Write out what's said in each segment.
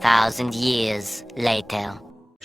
thousand years later.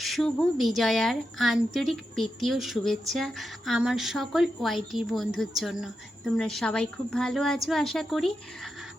শুভ বিজয়ার আন্তরিক প্রীতি ও শুভেচ্ছা আমার সকল ওয়াইটি বন্ধুর জন্য তোমরা সবাই খুব ভালো আছো আশা করি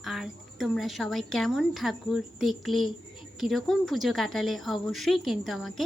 আর তোমরা সবাই কেমন ঠাকুর দেখলে, কীরকম পুজো কাটালে অবশ্যই কিন্তু আমাকে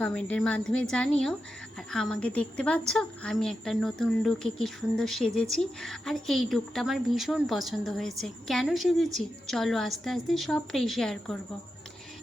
কমেন্টের মাধ্যমে জানিও। আর আমাকে দেখতে পাচ্ছ, আমি একটা নতুন লুকে কি সুন্দর সেজেছি। আর এই লুকটা আমার ভীষণ পছন্দ হয়েছে। কেন সেজেছি? চলো আস্তে আস্তে সবটাই শেয়ার করব।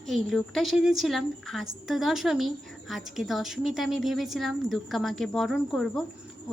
এই লুকটা সেজেছিলাম আজ তো দশমী। আজকে দশমীতে আমি ভেবেছিলাম দুর্গা মাকে বরণ করব।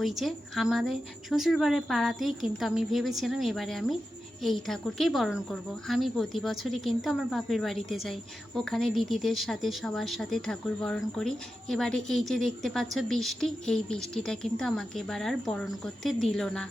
ওই যে আমাদের শ্বশুরবাড়ির পাড়াতেই কিন্তু আমি ভেবেছিলাম এবারে আমি এই ঠাকুরকেই বরণ করব। আমি প্রতি বছরই কিন্তু আমার বাপের বাড়িতে যাই। ওখানে দিদিদের সাথে, সবার সাথে ঠাকুর বরণ করি। এবারে এই যে দেখতে পাচ্ছ বৃষ্টি, এই বৃষ্টিটা কিন্তু আমাকে এবার আর বরণ করতে দিল না।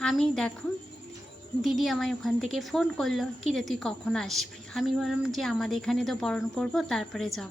আমি দেখো, দিদি আমায় ওখান থেকে ফোন করল কি রে তুই কখন আসবি? আমি বললাম যে, আমাদের এখানে তো বরণ করব, তারপরে যাব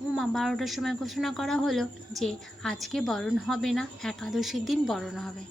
ও মা, বারোটার সময় ঘোষণা করা হলো যে, আজকে বরণ হবে না, একাদশীর দিন বরণ হবে।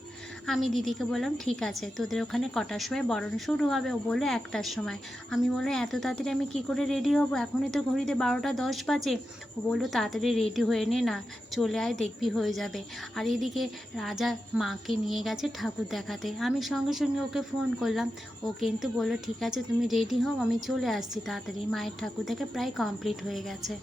আমি দিদিকে বললাম, ঠিক আছে, তোদের ওখানে কটার সময় বরণ শুরু হবে? ও বলল, একটার সময়। আমি বললাম, এত তাড়াতাড়ি আমি কী করে রেডি হব? এখনই তো ঘড়িতে বারোটা দশ বাজে। ও বলল, তাড়াতাড়ি রেডি হয়ে নে না, চলে আয়, দেখবি হয়ে যাবে। আর এদিকে রাজা মাকে নিয়ে গেছে ঠাকুর দেখাতে। আমি সঙ্গে সঙ্গে ওকে ফোন করলাম। ও কিন্তু বলল, ঠিক আছে, তুমি রেডি হও, আমি চলে আসছি। তাড়াতাড়ি মায়ের ঠাকুর দেখে প্রায় কমপ্লিট হয়ে গেছে।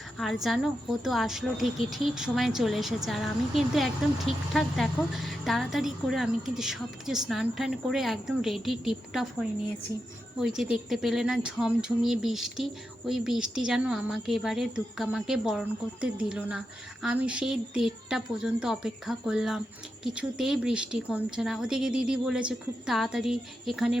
আর জানো, ও তো আসলো ঠিকই, ঠিক সময় চলে এসেছে। আর আমি কিন্তু একদম ঠিকঠাক, দেখো, তাড়াতাড়ি করে আমি কিন্তু সব কিছু স্নান টান করে একদম রেডি টিপটপ হয়ে নিয়েছি। ওই যে দেখতে পেলে না, ঝমঝমিয়ে বৃষ্টি, ওই বৃষ্টি যেন আমাকে এবারে দুক্গামাকে বরণ করতে দিল না। আমি সেই দেড়টা পর্যন্ত অপেক্ষা করলাম, কিছুতেই বৃষ্টি কমছে না। ওদিকে দিদি বলেছে, খুব তাড়াতাড়ি এখানে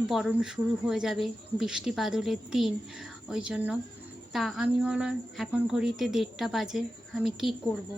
বরণ শুরু হয়ে যাবে বৃষ্টি বাদলের দিন। ওই জন্য তা আমি ভাবলাম, এখন ঘড়িতে দেড়টা বাজে, আমি কি করব।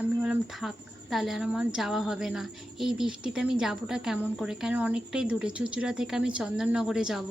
আমি বললাম থাক, তাহলে আর আমার যাওয়া হবে না এই বৃষ্টিতে আমি যাবোটা কেমন করে কেন অনেকটাই দূরে, চুচুড়া থেকে আমি চন্দননগরে যাব।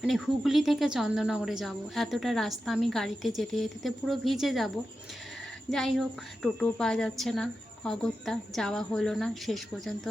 মানে হুগলি থেকে চন্দননগরে যাব। এতটা রাস্তা আমি গাড়িতে যেতে যেতে পুরো ভিজে যাব যাই হোক টোটো পাওয়া যাচ্ছে না, অগত্যা যাওয়া হলো না শেষ পর্যন্ত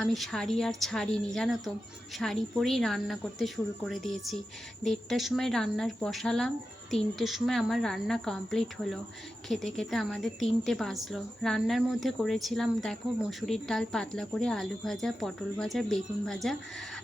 আমি শাড়ি আর ছাড়িনি, জানো তো শাড়ি পরেই রান্না করতে শুরু করে দিয়েছি দেড়টার সময় রান্না বসালাম তিনটের সময় আমার রান্না কমপ্লিট হলো। খেতে খেতে আমাদের তিনটে বাজলো। রান্নার মধ্যে করেছিলাম, দেখো, মসুরির ডাল, পাতলা করে আলু ভাজা, পটল ভাজা, বেগুন ভাজা,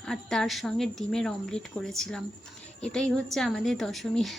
আর তার সঙ্গে ডিমের অমলেট করেছিলাম। এটাই হচ্ছে আমাদের দশমীর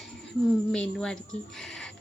মেনু আর কি।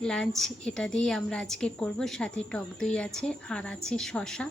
লাঞ্চ এটা দিয়েই আমরা আজকে করব। সাথে টক দই আছে, আর আছে শশা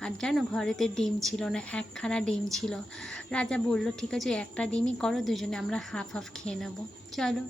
আর জানো, ঘরেতে ডিম ছিল না, একখানা ডিম ছিল। রাজা বলল, ঠিক আছে, একটা ডিমই করো, দুজনে আমরা হাফ হাফ খেয়ে নেব। চলো।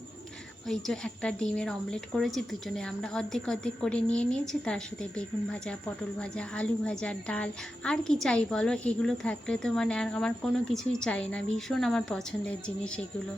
ওই যে একটা ডিমের অমলেট করেছি, দুজনে আমরা অর্ধেক অর্ধেক করে নিয়ে নিয়েছি। তার সাথে বেগুন ভাজা, পটল ভাজা, আলু ভাজা, ডাল, আর কি চাই বলো? এগুলো থাকলে তো মানে আর আমার কোনো কিছুই চাই না। ভীষণ আমার পছন্দের জিনিস এগুলো।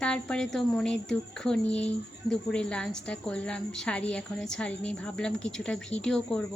তারপরে তো মনের দুঃখ নিয়েই দুপুরে লাঞ্চটা করলাম। শাড়ি এখনও ছাড়িনি। ভাবলাম কিছুটা ভিডিও করব।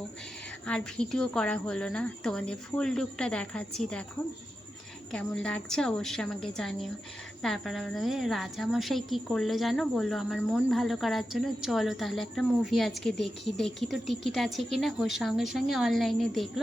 আর ভিডিও করা হলো না। তোমাদের ফুল লুকটা দেখাচ্ছি, দেখো। কেমন লাগছে অবশ্যই আমাকে জানিও। তারপর আমাদের রাজামশাই কী করল জানো? বলল, আমার মন ভালো করার জন্য চলো তাহলে একটা মুভি আজকে দেখি। দেখি তো টিকিট আছে কি না ওর সঙ্গে সঙ্গে অনলাইনে দেখল।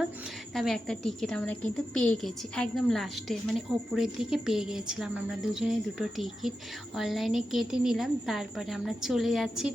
তবে একটা টিকিট আমরা কিন্তু পেয়ে গেছি। একদম লাস্টে মানে ওপরের দিকে পেয়ে গিয়েছিলাম আমরা দুজনে দুটো টিকিট অনলাইনে কেটে নিলাম। তারপরে আমরা চলে যাচ্ছি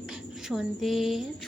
সন্ধে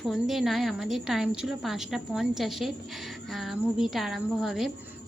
সন্ধে নয়, আমাদের টাইম ছিল পাঁচটা পঞ্চাশের মুভিটা আরম্ভ হবে।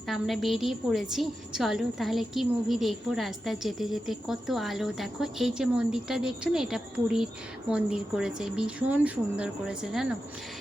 আমরা বেরিয়ে পড়েছি। চলো তাহলে কি মুভি দেখব? রাস্তায় যেতে যেতে কত আলো। দেখো, এই যে মন্দিরটা দেখছ না? এটা পুরীর মন্দির করেছে। ভীষণ সুন্দর করেছে, জানো?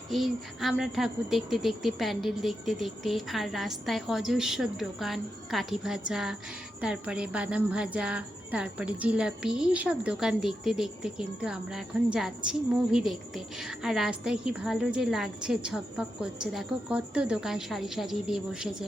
এই আমরা ঠাকুর দেখতে দেখতে, প্যান্ডেল দেখতে দেখতে, আর রাস্তায় অজস্র দোকান, কাঠি ভাজা, তারপরে বাদাম ভাজা তারপরে জিলাপি, এইসব দোকান দেখতে দেখতে কিন্তু আমরা এখন যাচ্ছি মুভি দেখতে। আর রাস্তায় কি ভালো যে লাগছে ঝকপক করছে। দেখো কত দোকান সারি সারি দিয়ে বসেছে।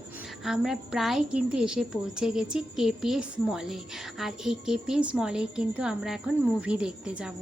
আমরা প্রায় কিন্তু এসে পৌঁছে গেছি কেপিএস মলে আর এই কেপিএস মলে কিন্তু আমরা এখন মুভি দেখতে যাব।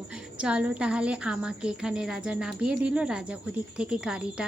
চলো তাহলে আমাকে এখানে রাজা নামিয়ে দিল। রাজা ওদিক থেকে গাড়িটা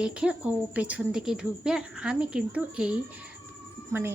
রেখে ও পেছন থেকে ঢুকবে। আমি কিন্তু এই মানে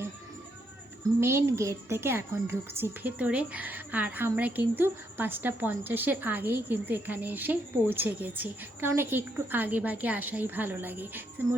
মেন গেট থেকে এখন ঢুকছি ভেতরে। আর আমরা কিন্তু পাঁচটা পঞ্চাশের আগেই কিন্তু এখানে এসে পৌঁছে গেছি। কারণ একটু আগে ভাগে আসাই ভালো লাগে।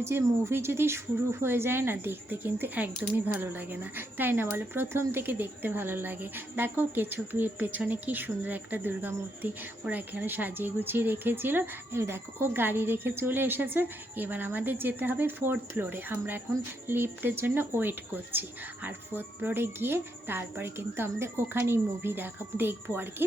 যে মুভি যদি শুরু হয়ে যায় না, দেখতে কিন্তু একদমই ভালো লাগে না। তাই না বলো? প্রথম থেকে দেখতে ভালো লাগে। দেখো কেছো পেছনে কি সুন্দর একটা দুর্গা মূর্তি। ওরা এখানে সাজিয়ে গুছিয়ে রেখেছিল। দেখো, ও গাড়ি রেখে চলে এসেছে। এবার আমাদের যেতে হবে ফোর্থ ফ্লোরে আমরা এখন লিফটের জন্য ওয়েট করছি। আর ফোর্থ ফ্লোরে গিয়ে তারপরে কিন্তু আমাদের ওখানেই মুভি দেখা, দেখব আর কি।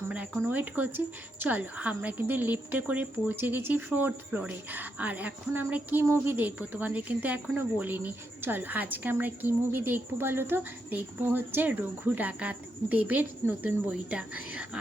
আমরা এখন ওয়েট করছি। চলো, আমরা কিন্তু লিফটে করে পৌঁছে গেছি ফোর্থ ফ্লোরে আর এখন আমরা কি মুভি দেখব? তোমাদের কিন্তু এখনও বলিনি। চলো, আজকে আমরা কি মুভি দেখব বলো তো? দেখব হচ্ছে রঘু ডাকাত দেবের নতুন বইটা।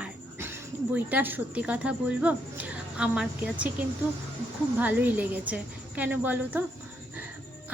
আর বইটা সত্যি কথা বলব, আমার কাছে কিন্তু খুব ভালোই লেগেছে। কেন বলো তো?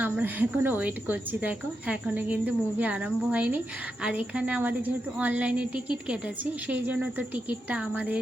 আমরা এখনও ওয়েট করছি, দেখো। এখনও কিন্তু মুভি আরম্ভ হয়নি। আর এখানে আমাদের যেহেতু অনলাইনে টিকিট কেটেছি, সেই জন্য তো টিকিটটা আমাদের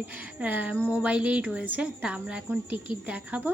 মোবাইলেই রয়েছে। তা আমরা এখন টিকিট দেখাবো।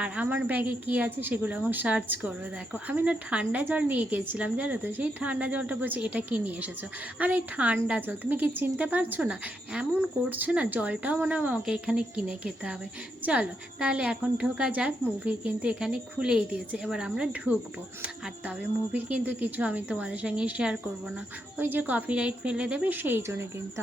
আর আমার ব্যাগে কি আছে সেগুলো এখন সার্চ করব দেখো। আমি না ঠান্ডা জল নিয়ে গেছিলাম, জানো তো? সেই ঠান্ডা জলটা বলছে, এটা কি নিয়ে এসেছ? আর এই ঠান্ডা জল, তুমি কি চিনতে পারছ না? এমন করছ না, জলটাও মনে হয় আমাকে এখানে কিনে খেতে হবে। চলো, তাহলে এখন ঢোকা যাক। মুভি কিন্তু এখানে খুলেই দিয়েছে। এবার আমরা ঢুকবো আর তবে মুভি কিন্তু কিছু আমি তোমাদের সঙ্গে শেয়ার করব না। ওই যে কপিরাইট ফেলে দেবে, সেই জন্য কিন্তু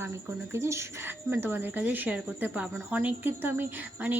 আমি কোনো কিছু মানে তোমাদের কাছে শেয়ার করতে পারব না। অনেক কিন্তু আমি মানে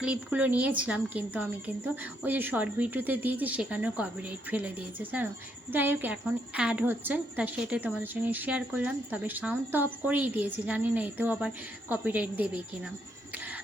ক্লিপগুলো নিয়েছিলাম, কিন্তু আমি কিন্তু ওই যে শর্ট ভিডিওতে দিয়েছি, সেখানেও কপিরাইট ফেলে দিয়েছে, জানো? যাই হোক, এখন অ্যাড হচ্ছে, তা সেটাই তোমাদের সঙ্গে শেয়ার করলাম। তবে সাউন্ড তো অফ করেই দিয়েছি, জানি না এতেও আবার কপিরাইট দেবে কিনা।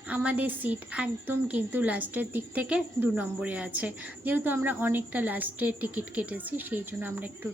আমাদের সিট একদম কিন্তু লাস্টের দিক থেকে দু নম্বরে আছে। যেহেতু আমরা অনেকটা লাস্টের টিকিট কেটেছি, সেই জন্য আমরা একটু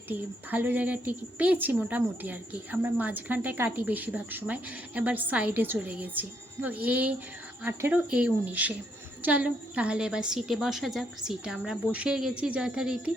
ভালো জায়গায় টিকিট পেয়েছি মোটামুটি আর কি। আমরা মাঝখানটায় কাটি বেশিরভাগ সময়, এবার সাইডে চলে গেছি। তো এ আঠেরো, এ উনিশে। চলো তাহলে এবার সিটে বসা যাক। সিটে আমরা বসে গেছি যথারীতি।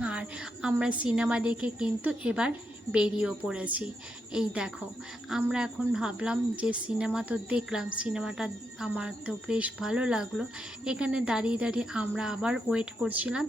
আর আমরা সিনেমা দেখে কিন্তু এবার বেরিয়েও পড়েছি। এই দেখো, আমরা এখন ভাবলাম যে সিনেমা তো দেখলাম, সিনেমাটা আমার তো বেশ ভালো লাগল। এখানে দাঁড়িয়ে দাঁড়িয়ে আমরা আবার ওয়েট করছিলাম।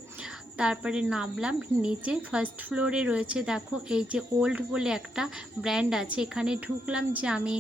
তারপরে নামলাম। নিচে ফার্স্ট ফ্লোরে রয়েছে দেখো, এই যে ওল্ড বলে একটা ব্র্যান্ড আছে। এখানে ঢুকলাম যে আমি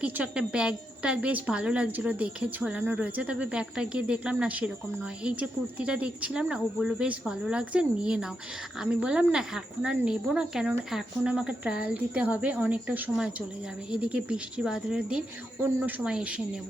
কিছু একটা ব্যাগটা বেশ ভালো লাগছিল দেখে ঝোলানো রয়েছে। তবে ব্যাগটা গিয়ে দেখলাম, না, সেরকম নয়। এই যে কুর্তিটা দেখছিলাম, না ও বলল বেশ ভালো লাগছে, নিয়ে নাও। আমি বললাম, না, এখন আর নেব না কেন এখন আমাকে ট্রায়াল দিতে হবে, অনেকটা সময় চলে যাবে। এদিকে বৃষ্টি বাদলের দিন অন্য সময় এসে নেব।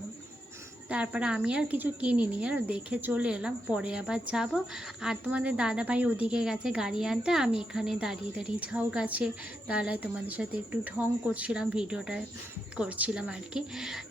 তারপরে আমি আর কিছু কিনিনি জানো দেখে চলে এলাম, পরে আবার যাব। আর তোমাদের দাদা ভাই ওদিকে গেছে গাড়ি আনতে, আমি এখানে দাঁড়িয়ে দাঁড়িয়ে ঝাউ গাছে তাহলে তোমাদের সাথে একটু ঢং করছিলাম, ভিডিওটা করছিলাম আর কি।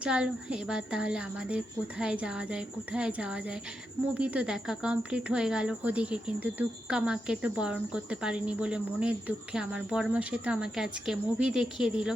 চলো, এবার তাহলে আমাদের কোথায় যাওয়া যায়, কোথায় যাওয়া যায়? মুভি তো দেখা কমপ্লিট হয়ে গেল ওদিকে, কিন্তু দুঃখা মাকে তো বরণ করতে পারিনি বলে মনের দুঃখে আমার বর্মসে তো আমাকে আজকে মুভি দেখিয়ে দিল।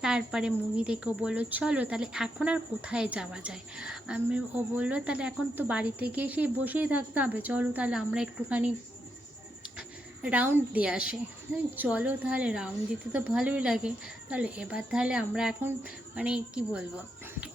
তারপরে মুভি দেখে ও বলল, চলো তাহলে এখন আর কোথায় যাওয়া যায়? আমি, ও বলল, তাহলে এখন তো বাড়িতে গিয়ে সেই বসেই থাকতে হবে। চলো তাহলে আমরা একটুখানি রাউন্ড দিয়ে আসে। চলো তাহলে রাউন্ড দিতে তো ভালোই লাগে। তাহলে এবার তাহলে আমরা এখন মানে কি বলব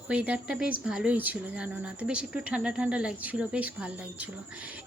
ওয়েদারটা বেশ ভালোই ছিল, জানো না? তো বেশ একটু ঠান্ডা ঠান্ডা লাগছিল, বেশ ভালো লাগছিল।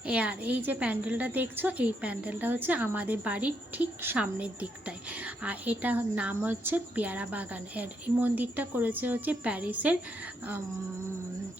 এ আর এই যে প্যান্ডেলটা দেখছ, এই প্যান্ডেলটা হচ্ছে আমাদের বাড়ির ঠিক সামনের দিকটায়। আর এটা নাম হচ্ছে পেয়ারা বাগান। এর এই মন্দিরটা করেছে হচ্ছে প্যারিসের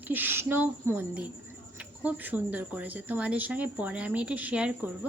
কৃষ্ণ মন্দির। খুব সুন্দর করেছে। তোমাদের সঙ্গে পরে আমি এটা শেয়ার করব।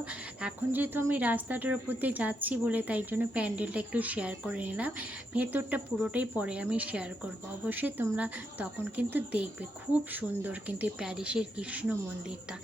এখন যেহেতু আমি রাস্তাটার উপর দিয়ে যাচ্ছি বলে তাই জন্য প্যান্ডেলটা একটু শেয়ার করে নিলাম। ভেতরটা পুরোটাই পরে আমি শেয়ার করব। অবশ্যই তোমরা তখন কিন্তু দেখবে খুব সুন্দর কিন্তু এই প্যারিসের কৃষ্ণ মন্দিরটা।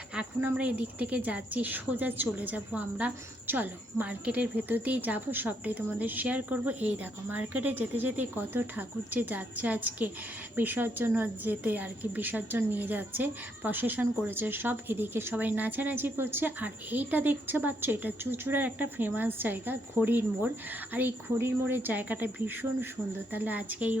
এখন আমরা এদিক থেকে যাচ্ছি, সোজা চলে যাব আমরা চলো, মার্কেটের ভেতর দিয়ে যাব, সবটাই তোমাদের শেয়ার করব। এই দেখো, মার্কেটে যেতে যেতে কত ঠাকুর যে যাচ্ছে আজকে, বিসর্জন যেতে আর কি বিসর্জন নিয়ে যাচ্ছে প্রসেশন করেছে, সব এদিকে সবাই নাচানাচি করছে, আর এইটা দেখছ পাচ্ছ, এটা চুচুড়ার একটা ফেমাস জায়গা, ঘড়ির মোড়। আর এই ঘড়ির মোড়ের জায়গাটা ভীষণ সুন্দর, তাহলে আজকে এই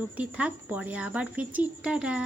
অবধি থাক, পরে আবার ফিরছি, টাটা!